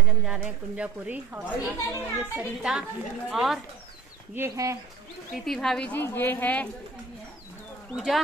आज हम जा रहे हैं कुंजापुरी और ये सरिता और ये है प्रीति भाभी जी ये है पूजा।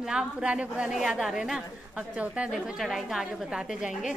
नाम पुराने पुराने याद आ रहे हैं ना। अब चलते हैं देखो चढ़ाई का आगे बताते जाएँगे।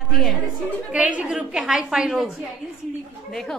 क्रेजी ग्रुप के हाई फाई लोग। देखो।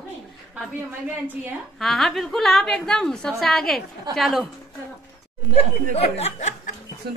अभी हमारे है। हाँ हाँ बिल्कुल आप एकदम सबसे आगे। चलो।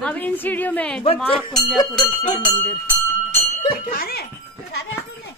अब इन सीढ़ियों में माँ कुंजापुरी शिव मंदिर।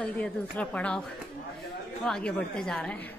चल दिया दूसरा पड़ाव। अब आगे बढ़ते जा रहे हैं।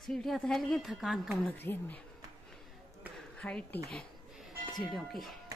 सीढ़ियाँ तो है लेकिन थकान कम लग रही है इनमें। हाइट नहीं है सीढ़ियों की।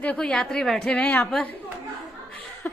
देखो यात्री बैठे हुए हैं यहाँ पर।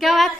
क्या बात?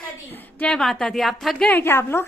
जय माता दी। आप थक गए हैं क्या आप लोग?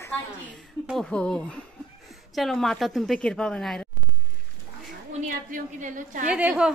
ओहो। चलो माता तुम पे कृपा बनाए रहे उन यात्रियों की ले लो चार ये देखो।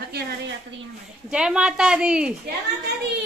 थके हरे यात्री जय माता दी। जय माता दी।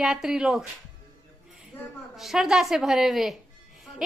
यात्री लोग श्रद्धा से भरे हुए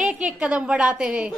एक एक कदम बढ़ाते हुए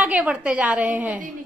आगे बढ़ते जा रहे हैं। हाँ,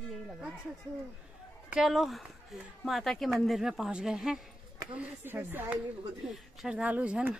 भी यही लगा चलो माता के मंदिर में पहुँच गए हैं। श्रद्धालु जन।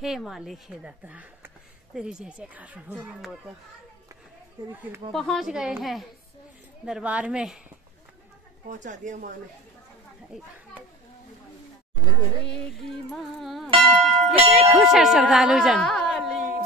हे मालिक हे दाता तेरी जय जयकार पहुँच गए हैं दरबार में। पहुँचा दिया माँ ने। खुश है श्रद्धालु जन।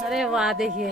अरे वाह देखिए।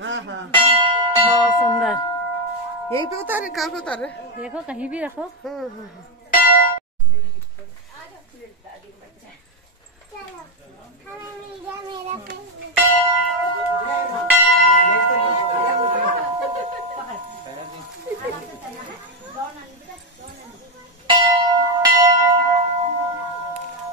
हाँ हाँ बहुत सुंदर यहीं पे उतारे कहाँ पे उतारे देखो कहीं भी रखो हाँ हाँ हाँ।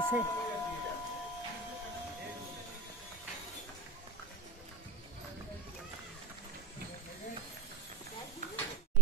से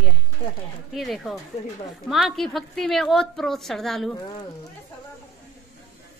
ये देखो माँ की भक्ति में ओत प्रोत श्रद्धालु।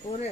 पूरे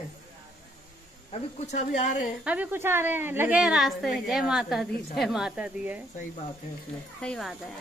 अभी कुछ अभी आ रहे हैं। अभी कुछ आ रहे हैं लगे हैं रास्ते जय माता दी जय माता दी है। सही बात है उसमें। सही बात है।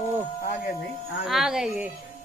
ओ आ गए भाई आ गए ये।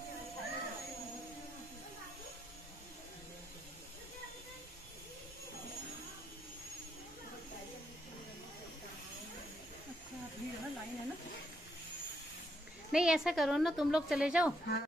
नहीं ऐसा करो ना तुम लोग चले जाओ। हाँ।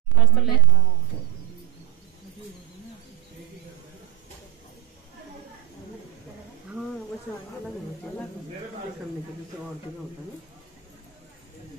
करने के और जगह होता है ना।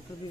तभी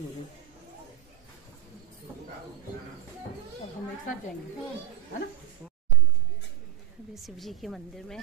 अब हम एक साथ जाएँगे। है। ना? अभी शिव जी के मंदिर में।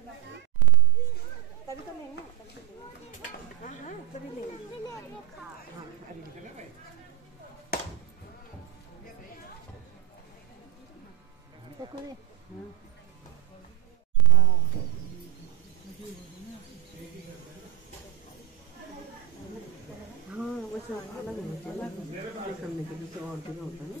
हाँ वैसे अलग होना चाहिए ये करने के जैसे और जगह होता है ना।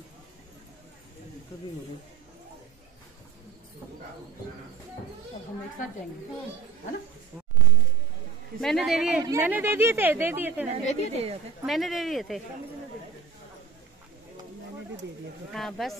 तभी मुझे एक साथ जाएँगे। है ना? मैंने दे दिए मैंने दे दिए थे दे दिए थे मैंने। दे दिए थे मैंने दे दिए थे। मैंने भी दे दिए थे। हाँ बस।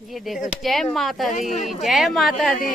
ये देखो जय माता दी जय माता दी।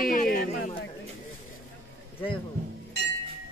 जय हो।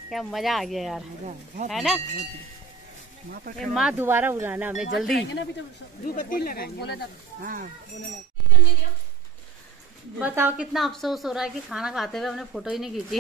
क्या मज़ा आ गया यार। है ना? ये माँ दोबारा बुलाना हमें जल्दी। भी तो। बत्ती लगाएँगे। हाँ। बताओ कितना अफसोस हो रहा है कि खाना खाते हुए हमने फ़ोटो ही नहीं खींची।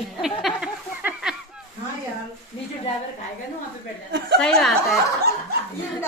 हाँ यार नीचे ड्राइवर खाएगा ना वहाँ पे बैठ जाना। सही बात है।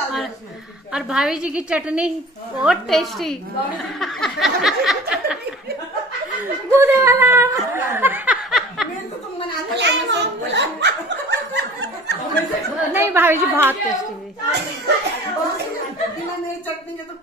और, और भाभी जी की चटनी बहुत टेस्टी। गूदे वाला नहीं भाभी जी बहुत टेस्टी मेरी चटनी तो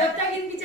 जब तक इनकी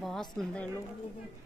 बहुत सुंदर लोग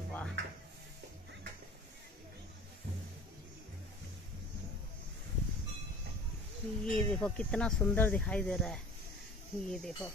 वाह ये देखो कितना सुंदर दिखाई दे रहा है। ये देखो।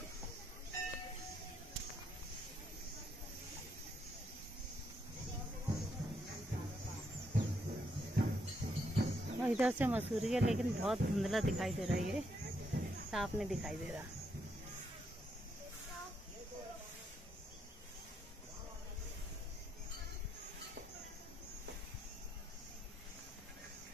इधर से मसूरी है, लेकिन बहुत धुंधला दिखाई दे रहा है ये। साफ़ नहीं दिखाई दे रहा।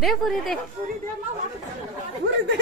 दे पूरी दे। पूरी दे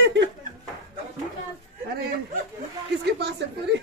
अरे किसके पास है पूरी?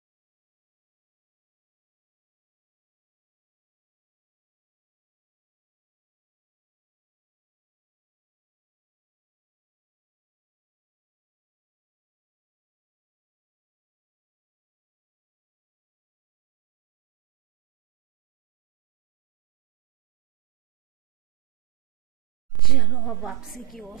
चलो अब वापसी की ओर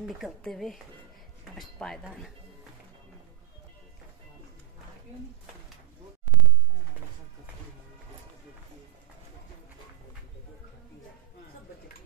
निकलते हुए पायदान।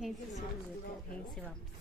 यहीं से यहीं से वापस।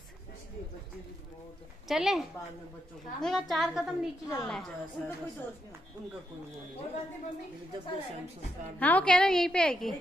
चले। देखा चार कदम नीचे चलना है। उनका कोई दोस्त नहीं उनका कोई नहीं जब जैसे हम संस्कार हाँ। वो कह रहे यहीं पे आएगी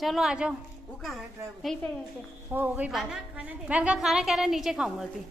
चलो आ जाओ। वो कहाँ है ड्राइवर यहीं पे यहीं पे। हो हो गई बात। मैंने कहा खाना कह रहा है नीचे खाऊँगा अभी।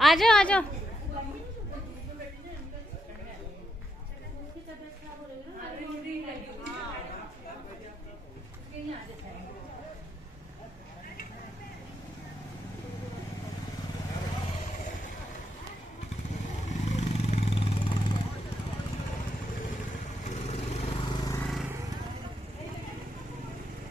आ जाओ आ जाओ।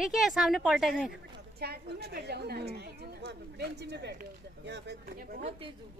ये क्या है, सामने पॉलिटेक्निक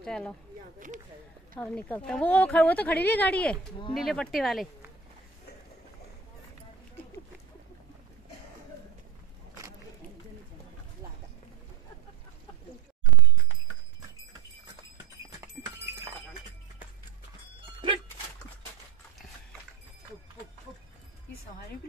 चलो, अब निकलते वो वो तो खड़ी हुई गाड़ी है, नीले पट्टी वाले है ना उधर जाम लग रहा है मम्मी ये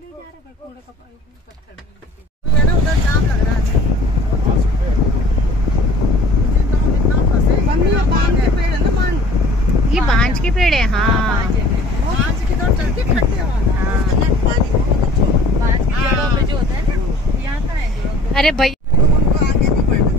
बांग के पेड़ है ना बांग बांझ के पेड़ है। हाँ। की तो चलती हाँ। पानी बहुत अच्छा होता है। जड़ों पे जो होता है ना यहाँ का है जड़ों अरे भाई तो उनको आगे नहीं बढ़ना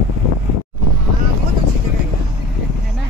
हाँ, बहुत अच्छी जगह है है ना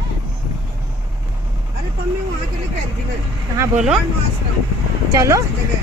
अरे मम्मी वहाँ के लिए कह रही थी मैं हाँ बोलो। चलो।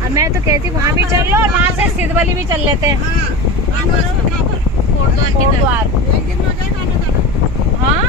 अब मैं तो कहती वहाँ भी चल लो वहाँ से सिद्धवली भी चल लेते हैं। हाँ द्वार हाँ?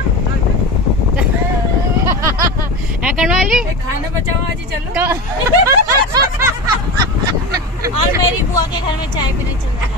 है कनवाली? खाना बचाओ आज ही चलो। और मेरी बुआ के घर में चाय पीने चल रहा